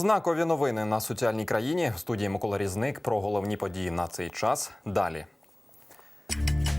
Знакові новини на соціальній країні. В студії Микола Різник про головні події на цей час. Далі.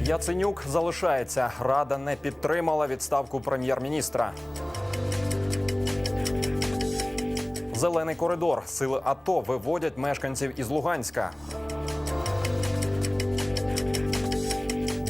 Яценюк залишається. Рада не підтримала відставку прем'єр-міністра. Зелений коридор. Сили АТО виводять мешканців із Луганська.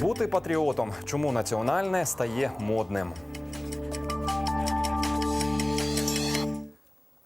Бути патріотом. Чому національне стає модним?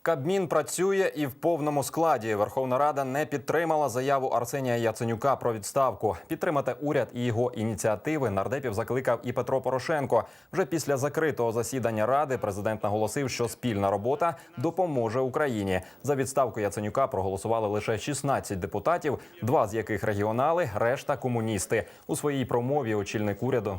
Кабмін працює і в повному складі. Верховна Рада не підтримала заяву Арсенія Яценюка про відставку. Підтримати уряд і його ініціативи нардепів закликав і Петро Порошенко. Вже після закритого засідання ради президент наголосив, що спільна робота допоможе Україні. За відставку Яценюка проголосували лише 16 депутатів, два з яких регіонали, решта комуністи. У своїй промові очільник уряду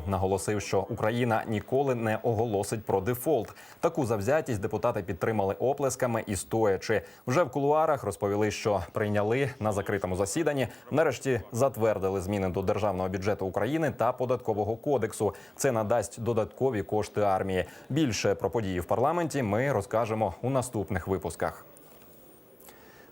наголосив, що Україна ніколи не оголосить про дефолт. Таку завзятість депутати підтримали оплесками і стоячи. Вже в кулуарах розповіли, що прийняли на закритому засіданні. Нарешті затвердили зміни до державного бюджету України та податкового кодексу. Це надасть додаткові кошти армії. Більше про події в парламенті ми розкажемо у наступних випусках.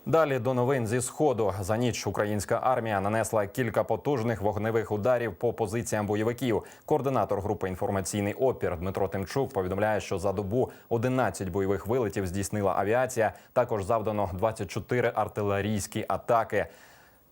Далі до новин зі сходу за ніч українська армія нанесла кілька потужних вогневих ударів по позиціям бойовиків. Координатор групи інформаційний опір Дмитро Тимчук повідомляє, що за добу 11 бойових вилетів здійснила авіація. Також завдано 24 артилерійські атаки.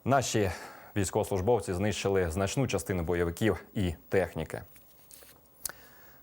Наші військовослужбовці знищили значну частину бойовиків і техніки.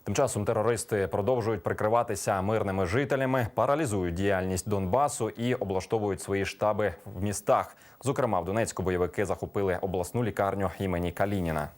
Тим часом терористи продовжують прикриватися мирними жителями, паралізують діяльність Донбасу і облаштовують свої штаби в містах. Зокрема, в Донецьку бойовики захопили обласну лікарню імені Калініна.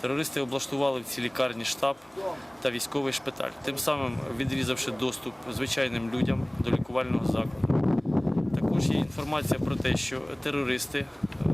Терористи облаштували в цій лікарні штаб та військовий шпиталь, тим самим відрізавши доступ звичайним людям до лікувального закладу. Також є інформація про те, що терористи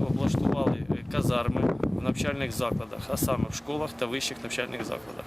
облаштували казарми в навчальних закладах, а саме в школах та вищих навчальних закладах.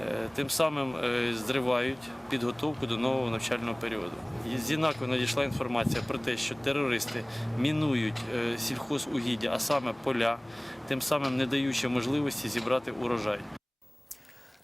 Е, Тим самим е, зривають підготовку до нового навчального періоду. Зінаково надійшла інформація про те, що терористи мінують е, сільхозугіддя, а саме поля, тим самим не даючи можливості зібрати урожай.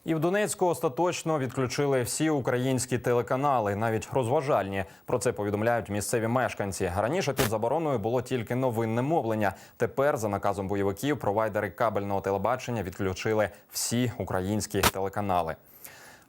І в Донецьку остаточно відключили всі українські телеканали, навіть розважальні. Про це повідомляють місцеві мешканці. Раніше під забороною було тільки новинне мовлення. Тепер, за наказом бойовиків, провайдери кабельного телебачення відключили всі українські телеканали.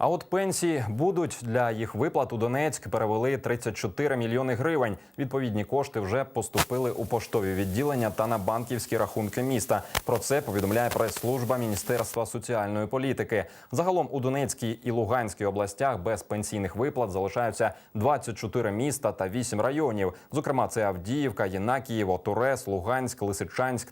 А от пенсії будуть для їх виплат у Донецьк перевели 34 мільйони гривень. Відповідні кошти вже поступили у поштові відділення та на банківські рахунки міста. Про це повідомляє прес-служба Міністерства соціальної політики. Загалом у Донецькій і Луганській областях без пенсійних виплат залишаються 24 міста та 8 районів. Зокрема, це Авдіївка, Єнакієво, Турес, Луганськ, Лисичанськ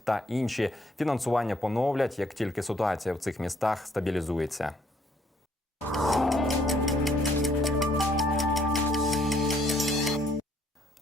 та інші. Фінансування поновлять, як тільки ситуація в цих містах стабілізується.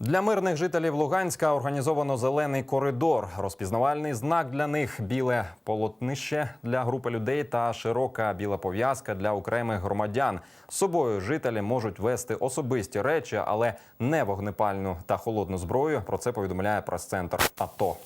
Для мирних жителів Луганська організовано зелений коридор. Розпізнавальний знак для них біле полотнище для групи людей та широка біла пов'язка для окремих громадян. З собою жителі можуть вести особисті речі, але не вогнепальну та холодну зброю. Про це повідомляє прес-центр АТО.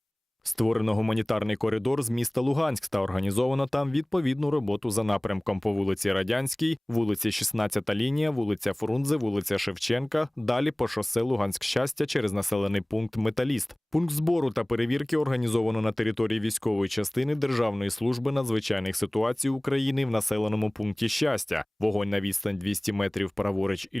Створено гуманітарний коридор з міста Луганськ та організовано там відповідну роботу за напрямком по вулиці Радянській, вулиці 16-та лінія, вулиця Фрунзе, вулиця Шевченка, далі по шосе Луганськ щастя через населений пункт Металіст. Пункт збору та перевірки організовано на території військової частини Державної служби надзвичайних ситуацій України в населеному пункті щастя. Вогонь на відстань 200 метрів праворуч і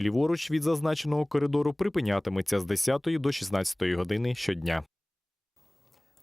ліворуч від зазначеного коридору припинятиметься з 10 до 16 години щодня.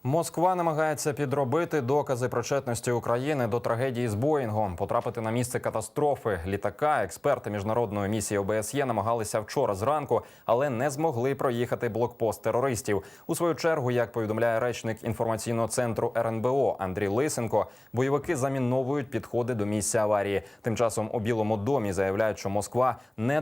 Москва намагається підробити докази причетності України до трагедії з Боїнгом. Потрапити на місце катастрофи літака. Експерти міжнародної місії ОБСЄ намагалися вчора зранку, але не змогли проїхати блокпост терористів. У свою чергу, як повідомляє речник інформаційного центру РНБО Андрій Лисенко, бойовики заміновують підходи до місця аварії. Тим часом у Білому домі заявляють, що Москва не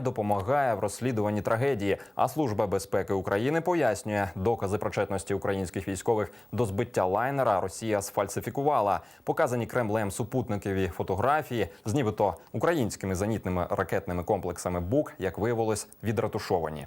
допомагає в розслідуванні трагедії. А служба безпеки України пояснює, докази причетності українських військових до збиття лайнера Росія сфальсифікувала. Показані Кремлем супутникові фотографії з нібито українськими зенітними ракетними комплексами БУК, як виявилось, відратушовані.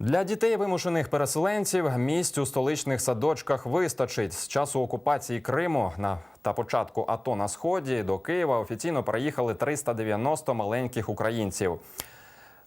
Для дітей вимушених переселенців місць у столичних садочках вистачить. З часу окупації Криму на та початку АТО на сході до Києва офіційно переїхали 390 маленьких українців.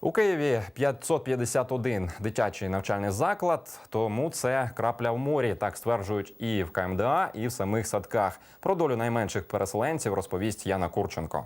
У Києві 551 дитячий навчальний заклад, тому це крапля в морі. Так стверджують і в КМДА, і в самих садках. Про долю найменших переселенців розповість Яна Курченко.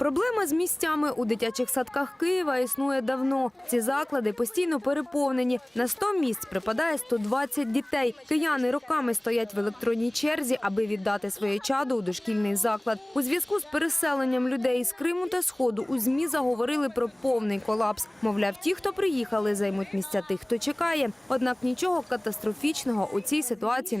Проблема з місцями у дитячих садках Києва існує давно. Ці заклади постійно переповнені. На 100 місць припадає 120 дітей. Кияни роками стоять в електронній черзі, аби віддати своє чадо у дошкільний заклад. У зв'язку з переселенням людей з Криму та Сходу у ЗМІ заговорили про повний колапс. Мовляв, ті, хто приїхали, займуть місця тих, хто чекає. Однак нічого катастрофічного у цій ситуації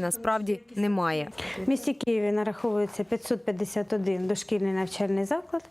насправді немає. В місті Києві нараховується 551 дошкільний навчальний заклад,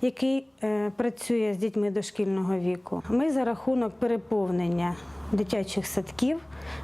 який е, працює з дітьми дошкільного віку. Ми за рахунок переповнення дитячих садків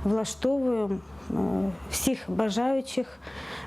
влаштовуємо всіх бажаючих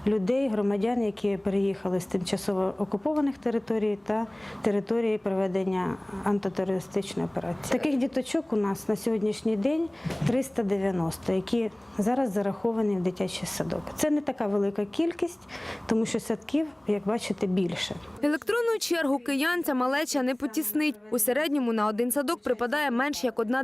людей, громадян, які переїхали з тимчасово окупованих територій та території проведення антитерористичної операції. Таких діточок у нас на сьогоднішній день 390, які зараз зараховані в дитячий садок. Це не така велика кількість, тому що садків, як бачите, більше. Електронну чергу киянця малеча не потіснить. У середньому на один садок припадає менш як одна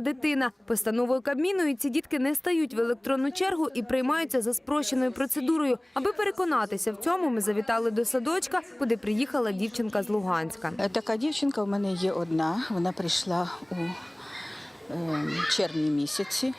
дитина. Постановою Кабміну ці дітки не стають в електронну чергу і приймаються за спрощеною процедурою. Аби переконатися в цьому, ми завітали до садочка, куди приїхала дівчинка з Луганська. Е, Така дівчинка в мене є одна. Вона прийшла у е, червні місяці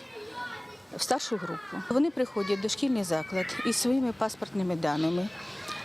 в старшу групу. Вони приходять до шкільний заклад із своїми паспортними даними,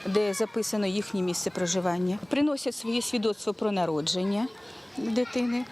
де записано їхнє місце проживання, приносять своє свідоцтво про народження дитини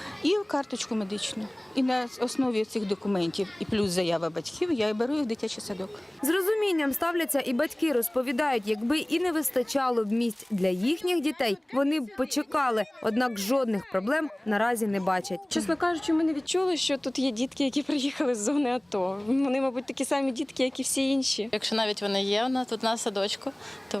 і карточку медичну. І на основі цих документів і плюс заява батьків я беру їх в дитячий садок. З розумінням ставляться і батьки розповідають, якби і не вистачало б місць для їхніх дітей, вони б почекали. Однак жодних проблем наразі не бачать. Чесно кажучи, ми не відчули, що тут є дітки, які приїхали з зони АТО. Вони, мабуть, такі самі дітки, як і всі інші. Якщо навіть вони є у нас тут на садочку, то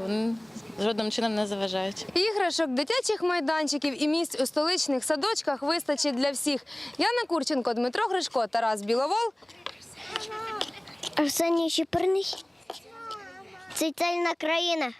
вони жодним чином не заважають. Іграшок, дитячих майданчиків і місць у столичних садочках вистачить для всіх. Яна Курченко, Дмитро Гришко, Тарас Біловол. Арсеній Чепурний. Це цельна країна.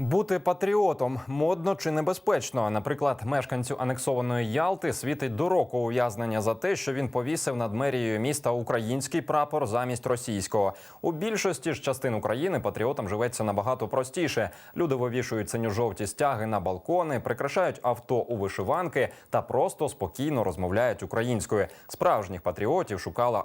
Бути патріотом модно чи небезпечно. Наприклад, мешканцю анексованої Ялти світить до року ув'язнення за те, що він повісив над мерією міста український прапор замість російського. У більшості ж частин України патріотам живеться набагато простіше. Люди вивішують синьо-жовті стяги на балкони, прикрашають авто у вишиванки та просто спокійно розмовляють українською. Справжніх патріотів шукала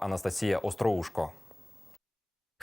Анастасія Остроушко.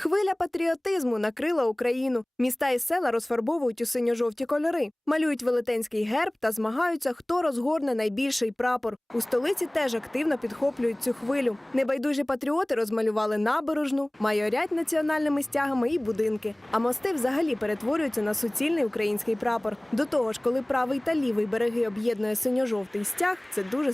Хвиля патріотизму накрила Україну. Міста і села розфарбовують у синьо-жовті кольори, малюють велетенський герб та змагаються, хто розгорне найбільший прапор. У столиці теж активно підхоплюють цю хвилю. Небайдужі патріоти розмалювали набережну, майорять національними стягами і будинки. А мости взагалі перетворюються на суцільний український прапор. До того ж, коли правий та лівий береги об'єднує синьо-жовтий стяг, це дуже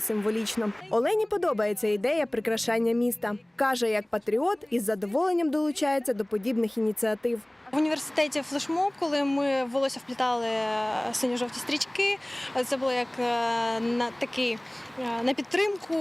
символічно. Олені подобається ідея прикрашання міста. каже, як патріот із задоволенням долучається до подібних ініціатив. В університеті флешмоб, коли ми в волосся вплітали е, синьо-жовті стрічки, це було як е, на такий е, на підтримку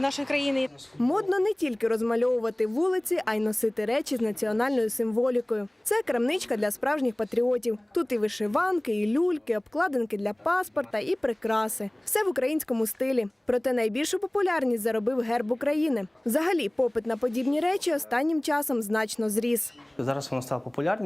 нашої країни. Модно не тільки розмальовувати вулиці, а й носити речі з національною символікою. Це крамничка для справжніх патріотів. Тут і вишиванки, і люльки, обкладинки для паспорта, і прикраси. Все в українському стилі. Проте найбільшу популярність заробив герб України. Взагалі, попит на подібні речі останнім часом значно зріс. Зараз вона стала популярнішою,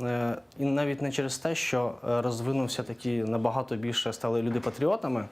е, і навіть не через те, що е, розвинувся такі набагато більше стали люди патріотами.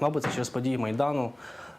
Мабуть, це через події Майдану,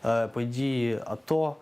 е, події АТО,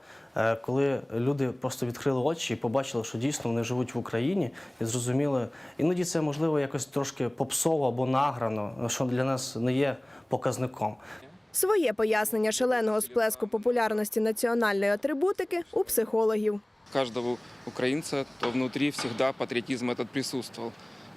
коли люди просто відкрили очі і побачили, що дійсно вони живуть в Україні, і зрозуміли, іноді це можливо якось трошки попсово або награно, що для нас не є показником. Своє пояснення шаленого сплеску популярності національної атрибутики у психологів. Каждого украинца, то внутри всегда патриотизм этот присутствовал.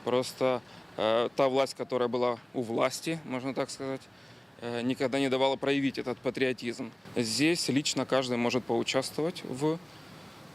Просто э, та власть, которая была у власти, можно так сказать, э, никогда не давала проявить этот патриотизм. Здесь лично каждый может поучаствовать в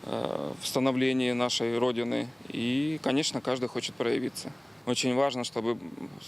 э, в становлении нашей Родины. И, конечно, каждый хочет проявиться. очень важно, чтобы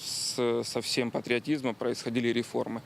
с- со всем патриотизмом происходили реформы,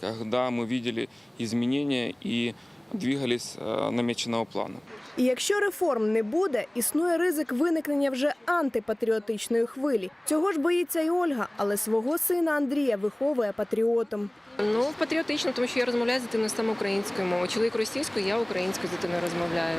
когда мы видели изменения и двигались э, намеченного плана. І якщо реформ не буде, існує ризик виникнення вже антипатріотичної хвилі. Цього ж боїться і Ольга, але свого сина Андрія виховує патріотом. Ну, патріотично, тому що я розмовляю з дитиною саме українською мовою. Чоловік російською, я українською з дитиною розмовляю.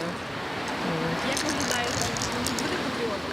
Як виглядає буде патріотом?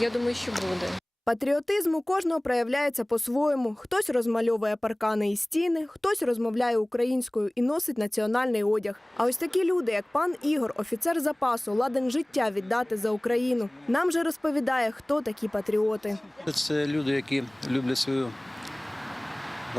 Я думаю, що буде. Патріотизм у кожного проявляється по-своєму. Хтось розмальовує паркани і стіни, хтось розмовляє українською і носить національний одяг. А ось такі люди, як пан Ігор, офіцер запасу, ладен життя віддати за Україну. Нам же розповідає, хто такі патріоти. Це люди, які люблять свою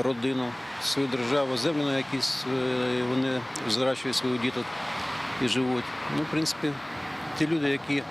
родину, свою державу, землю, на якій е, вони зрощують своїх діток і живуть. Ну, в принципі, ті люди, які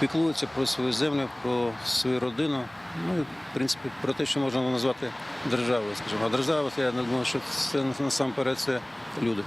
піклуються про свою землю, про свою родину. Ну і в принципі про те, що можна назвати державою. Скажімо, а держава, я думаю, що це насамперед це люди.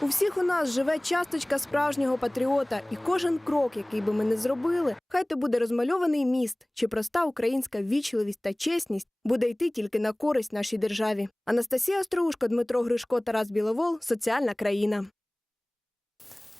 У всіх у нас живе часточка справжнього патріота, і кожен крок, який би ми не зробили, хай то буде розмальований міст чи проста українська ввічливість та чесність, буде йти тільки на користь нашій державі. Анастасія Остроушко, Дмитро Гришко, Тарас Біловол. Соціальна країна.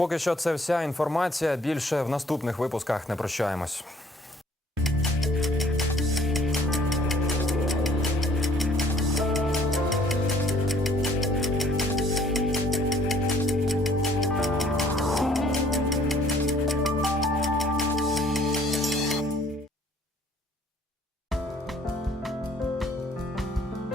Поки що це вся інформація. Більше в наступних випусках не прощаємось.